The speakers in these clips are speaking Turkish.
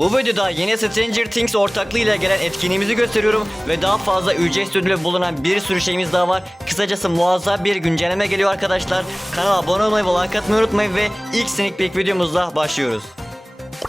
Bu videoda yeni Stranger Things ortaklığıyla gelen etkinliğimizi gösteriyorum ve daha fazla ücretsiz ödülü bulunan bir sürü şeyimiz daha var. Kısacası muazzam bir güncelleme geliyor arkadaşlar. Kanala abone olmayı ve like atmayı unutmayın ve ilk sneak peek videomuzla başlıyoruz.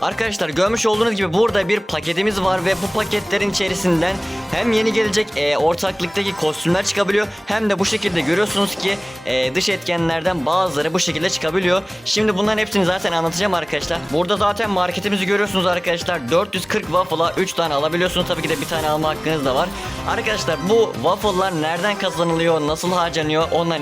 Arkadaşlar görmüş olduğunuz gibi burada bir paketimiz var ve bu paketlerin içerisinden hem yeni gelecek e, ortaklıktaki kostümler çıkabiliyor hem de bu şekilde görüyorsunuz ki e, dış etkenlerden bazıları bu şekilde çıkabiliyor. Şimdi bunların hepsini zaten anlatacağım arkadaşlar. Burada zaten marketimizi görüyorsunuz arkadaşlar. 440 waffle'a 3 tane alabiliyorsunuz. Tabii ki de bir tane alma hakkınız da var. Arkadaşlar bu waffle'lar nereden kazanılıyor, nasıl harcanıyor onların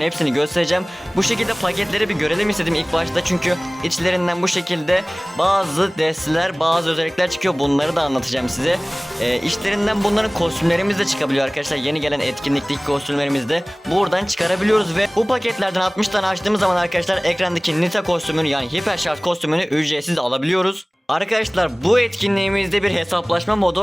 hepsini göstereceğim. Bu şekilde paketleri bir görelim istedim ilk başta çünkü içlerinden bu şekilde bazı desteler, bazı özellikler çıkıyor. Bunları da anlatacağım size. E, içlerinden bunların kostümlerimiz de çıkabiliyor arkadaşlar. Yeni gelen etkinlikteki kostümlerimiz de buradan çıkarabiliyoruz ve bu paketlerden 60 tane açtığımız zaman arkadaşlar ekrandaki Nita kostümünü yani hiper şart kostümünü ücretsiz alabiliyoruz. Arkadaşlar bu etkinliğimizde bir hesaplaşma modu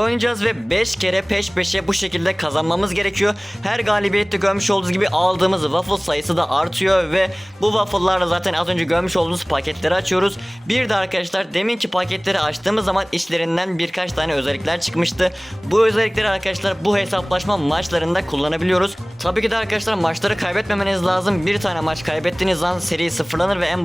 oynayacağız ve 5 kere peş peşe bu şekilde kazanmamız gerekiyor. Her galibiyette görmüş olduğunuz gibi aldığımız waffle sayısı da artıyor ve bu waffle'larla zaten az önce görmüş olduğunuz paketleri açıyoruz. Bir de arkadaşlar deminki paketleri açtığımız zaman içlerinden birkaç tane özellikler çıkmıştı. Bu özellikleri arkadaşlar bu hesaplaşma maçlarında kullanabiliyoruz. Tabii ki de arkadaşlar maçları kaybetmemeniz lazım. Bir tane maç kaybettiğiniz zaman seri sıfırlanır ve en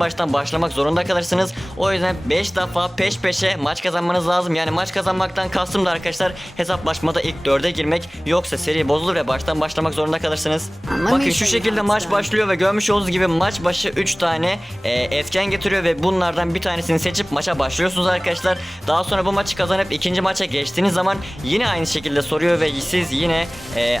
baştan başlamak zorunda kalırsınız. O yüzden 5 defa peş peşe maç kazanmanız lazım. Yani maç kazanmaktan kastım da arkadaşlar hesaplaşmada ilk 4'e girmek. Yoksa seri bozulur ve baştan başlamak zorunda kalırsınız. Ama Bakın şu şekilde maç yaptın? başlıyor ve görmüş olduğunuz gibi maç başı 3 tane e, etken getiriyor ve bunlardan bir tanesini seçip maça başlıyorsunuz arkadaşlar. Daha sonra bu maçı kazanıp ikinci maça geçtiğiniz zaman yine aynı şekilde soruyor ve siz yine e,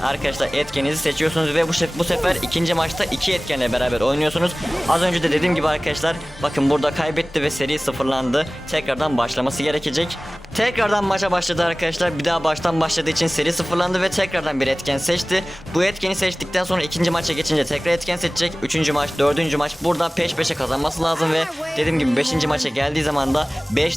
arkadaşlar etkeninizi seçiyorsunuz ve bu, şef- bu sefer ikinci maçta iki etkenle beraber oynuyorsunuz. Az önce de dediğim gibi arkadaşlar bakın burada kaybetti ve seri sıfırlandı. Tekrardan başlaması gerekecek. Tekrardan maça başladı arkadaşlar. Bir daha baştan başladığı için seri sıfırlandı ve tekrardan bir etken seçti. Bu etkeni seçtikten sonra ikinci maça geçince tekrar etken seçecek. Üçüncü maç, dördüncü maç buradan peş peşe kazanması lazım ve dediğim gibi beşinci maça geldiği zaman da 5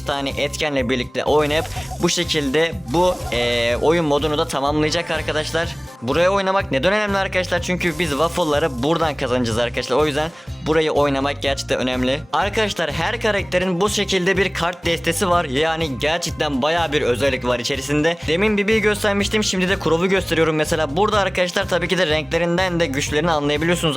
tane etkenle birlikte oynayıp bu şekilde bu eee, oyun modunu da tamamlayacak arkadaşlar. Buraya oynamak neden önemli arkadaşlar? Çünkü biz waffle'ları buradan kazanacağız arkadaşlar. O yüzden burayı oynamak gerçekten önemli. Arkadaşlar her karakterin bu şekilde bir kart destesi var. Yani gerçekten baya bir özellik var içerisinde. Demin Bibi'yi göstermiştim. Şimdi de Crow'u gösteriyorum mesela. Burada arkadaşlar tabii ki de renklerinden de güçlerini anlayabiliyorsunuz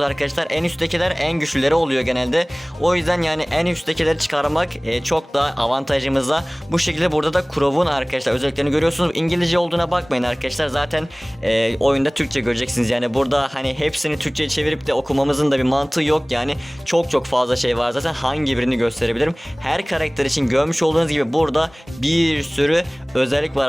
arkadaşlar. En üsttekiler en güçlüleri oluyor genelde. O yüzden yani en üsttekileri çıkarmak e, çok daha avantajımıza. Bu şekilde burada da Crow'un arkadaşlar özelliklerini görüyorsunuz. İngilizce olduğuna bakmayın arkadaşlar. Zaten e, oyunda Türkçe göreceksiniz. Yani burada hani hepsini Türkçe çevirip de okumamızın da bir mantığı yok. Yani çok çok fazla şey var. Zaten hangi birini gösterebilirim? Her karakter için görmüş olduğunuz gibi burada bir sürü özellik var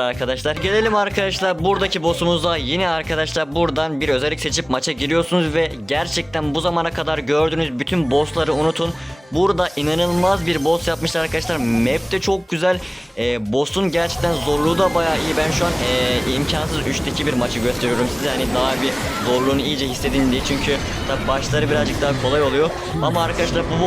arkadaşlar. Gelelim arkadaşlar buradaki boss'umuza. Yine arkadaşlar buradan bir özellik seçip maça giriyorsunuz ve gerçekten bu zamana kadar gördüğünüz bütün boss'ları unutun. Burada inanılmaz bir boss yapmışlar arkadaşlar. Map de çok güzel. Ee, boss'un gerçekten zorluğu da bayağı iyi. Ben şu an ee, imkansız 3'teki bir maçı gösteriyorum size. Hani daha bir zorluğunu iyice hissedin diye. Çünkü tabi başları birazcık daha kolay oluyor. Ama arkadaşlar bu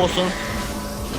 boss'un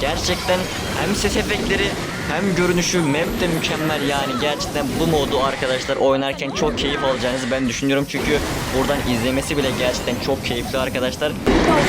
Gerçekten hem ses efektleri hem görünüşü map de mükemmel yani gerçekten bu modu arkadaşlar oynarken çok keyif alacağınızı ben düşünüyorum. Çünkü buradan izlemesi bile gerçekten çok keyifli arkadaşlar.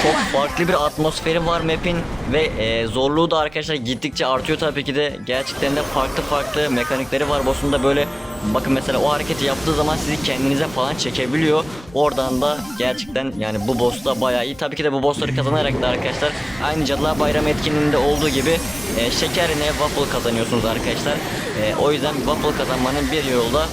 Çok farklı bir atmosferi var map'in ve e, zorluğu da arkadaşlar gittikçe artıyor tabii ki de. Gerçekten de farklı farklı mekanikleri var. Boss'un da böyle bakın mesela o hareketi yaptığı zaman sizi kendinize falan çekebiliyor oradan da gerçekten yani bu boss da bayağı iyi tabii ki de bu bossları kazanarak da arkadaşlar aynı Cadılar Bayramı etkinliğinde olduğu gibi e, şekerine waffle kazanıyorsunuz arkadaşlar. E, o yüzden waffle kazanmanın bir yolu da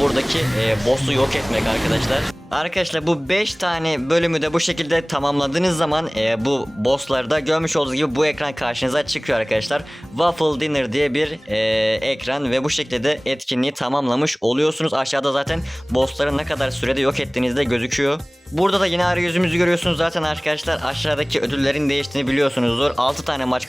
buradaki e, boss'u yok etmek arkadaşlar. Arkadaşlar bu 5 tane bölümü de bu şekilde tamamladığınız zaman e, bu bosslarda görmüş olduğunuz gibi bu ekran karşınıza çıkıyor arkadaşlar. Waffle Dinner diye bir e, ekran ve bu şekilde de etkinliği tamamlamış oluyorsunuz. Aşağıda zaten bossları ne kadar sürede yok ettiğinizde gözüküyor. Burada da yine arayüzümüzü görüyorsunuz zaten arkadaşlar aşağıdaki ödüllerin değiştiğini biliyorsunuzdur. 6 tane maç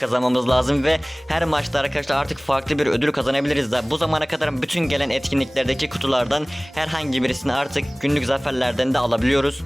kazanmamız lazım ve her maçta arkadaşlar artık farklı bir ödül kazanabiliriz de bu zamana kadar bütün gelen etkinliklerdeki kutulardan herhangi birisini artık günlük zaferlerden de alabiliyoruz.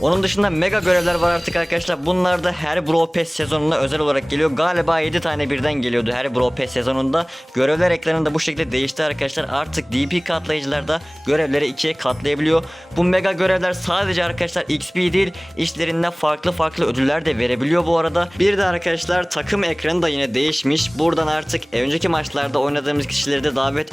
Onun dışında mega görevler var artık arkadaşlar. Bunlar da her Brawl Pass sezonuna özel olarak geliyor. Galiba 7 tane birden geliyordu her Brawl Pass sezonunda. Görevler ekranında bu şekilde değişti arkadaşlar. Artık DP katlayıcılarda görevleri ikiye katlayabiliyor. Bu mega görevler sadece arkadaşlar XP değil işlerinden farklı farklı ödüller de verebiliyor bu arada. Bir de arkadaşlar takım ekranı da yine değişmiş. Buradan artık önceki maçlarda oynadığımız kişileri de davet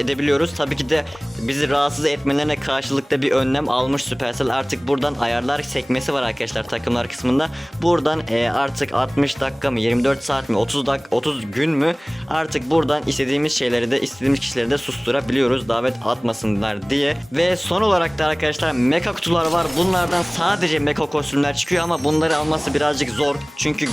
edebiliyoruz. Tabii ki de bizi rahatsız etmelerine karşılıkta bir önlem almış Supercell. Artık buradan ayarlar sekmesi var arkadaşlar takımlar kısmında. Buradan e, artık 60 dakika mı 24 saat mi 30 dak 30 gün mü artık buradan istediğimiz şeyleri de istediğimiz kişileri de susturabiliyoruz davet atmasınlar diye. Ve son olarak da arkadaşlar mecha kutular var. Bunlardan sadece mecha kostümler çıkıyor ama bunları alması birazcık zor. Çünkü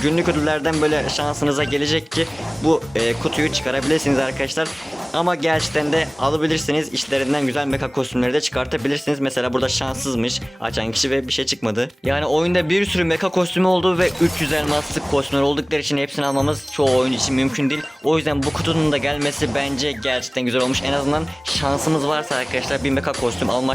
günlük ödüllerden böyle şansınıza gelecek ki bu e, kutuyu çıkarabilirsiniz arkadaşlar. Ama gerçekten de alabilirsiniz. İşlerinden güzel mecha kostümleri de çıkartabilirsiniz. Mesela burada şanssızmış açan kişi ve bir şey çıkmadı. Yani oyunda bir sürü mecha kostümü oldu ve 300 elmaslık kostümler oldukları için hepsini almamız çoğu oyun için mümkün değil. O yüzden bu kutunun da gelmesi bence gerçekten güzel olmuş. En azından şansımız varsa arkadaşlar bir mecha kostüm alma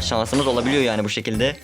şansımız olabiliyor yani bu şekilde.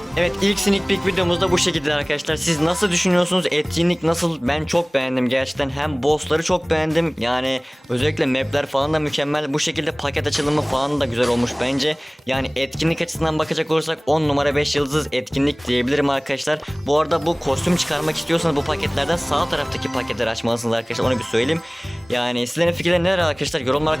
Evet ilk sneak peek videomuz da bu şekilde arkadaşlar. Siz nasıl düşünüyorsunuz? Etkinlik nasıl? Ben çok beğendim gerçekten. Hem bossları çok beğendim. Yani özellikle mapler falan da mükemmel. Bu şekilde paket açılımı falan da güzel olmuş bence. Yani etkinlik açısından bakacak olursak 10 numara 5 yıldız etkinlik diyebilirim arkadaşlar. Bu arada bu kostüm çıkarmak istiyorsanız bu paketlerden sağ taraftaki paketleri açmalısınız arkadaşlar. Onu bir söyleyeyim. Yani sizlerin fikirleri neler arkadaşlar yorumlar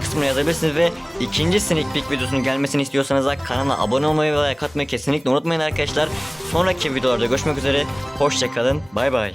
kısmına yazabilirsiniz ve ikinci Sneak Peek videosunun gelmesini istiyorsanız da kanala abone olmayı ve like atmayı kesinlikle unutmayın arkadaşlar. Sonraki videolarda görüşmek üzere. Hoşçakalın. Bay bay.